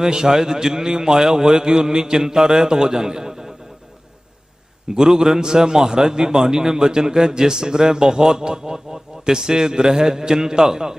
ਵਿੱਚ ਸ਼ਾਇਦ ਜਿੰਨੀ ਮਾਇਆ ਹੋਏਗੀ, ਉਨੀ ਚਿੰਤਾ ਰਹਿਤ ਹੋ ਜਾਣਗੇ ਗੁਰੂ ਗ੍ਰੰਥ ਸਾਹਿਬ ਮਹਾਰਾਜ ਦੀ ਬਾਣੀ ਨੇ ਬਚਨ ਕਹੇ, ਜਿਸ ਗ੍ਰਹਿ ਬਹੁਤ, ਤਿਸੇ ਗ੍ਰਹਿ ਚਿੰਤਾ।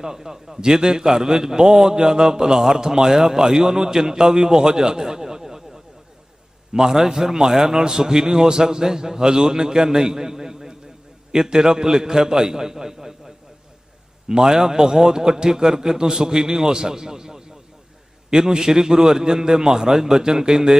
ਜਿਹਦੇ ਘਰ ਵਿੱਚ ਬਹੁਤ ਜ਼ਿਆਦਾ ਪਦਾਰਥ ਮਾਇਆ, ਭਾਈ ਉਹਨੂੰ ਚਿੰਤਾ ਵੀ ਬਹੁਤ ਜ਼ਿਆਦਾ। ਮਹਾਰਾਜ ਫਿਰ ਮਾਇਆ ਨਾਲ ਸੁਖੀ ਨਹੀਂ ਹੋ ਸਕਦੇ। ਹਜ਼ੂਰ ਨੇ ਕਿਹਾ, ਨਹੀਂ, ਇਹ ਤੇਰਾ ਭੁਲੇਖਾ ਹੈ ਭਾਈ। ਮਾਇਆ ਬਹੁਤ ਇਕੱਠੀ ਕਰਕੇ ਤੂੰ ਸੁਖੀ ਨਹੀਂ ਹੋ ਸਕਦਾ। ਇਹਨੂੰ ਸ੍ਰੀ ਗੁਰੂ ਅਰਜਨ ਦੇਵ ਮਹਾਰਾਜ ਬਚਨ ਕਹਿੰਦੇ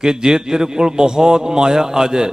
ਕਿ ਜੇ ਤੇਰੇ ਕੋਲ ਬਹੁਤ ਮਾਇਆ ਆ ਜਾਏ,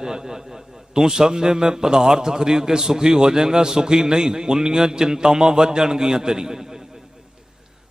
ਤੂੰ ਸਮਝੇ ਮੈਂ ਪਦਾਰਥ ਖਰੀਦ ਕੇ ਸੁਖੀ ਹੋ ਜਾਏਗਾ, ਸੁਖੀ ਨਹੀਂ, ਉਨੀਆਂ ਚਿੰਤਾਵਾਂ ਵੱਧ ਜਾਣਗੀਆਂ ਤੇਰੀ।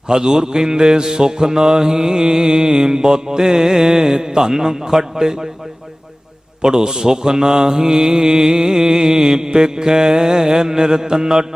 ਹਜ਼ੂਰ ਕਹਿੰਦੇ, ਸੁਖ ਨਹੀਂ ਬੋਤੇ ਧਨ ਖੱਟੇ, ਪੜੋ, ਸੁਖ ਨਹੀਂ ਪੇਖੈ ਨਿਰਤ ਨਟ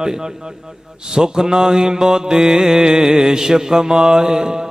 ਸੁਖ ਨਹੀਂ ਬੋ ਦੇਸ਼ ਕਮਾਏ।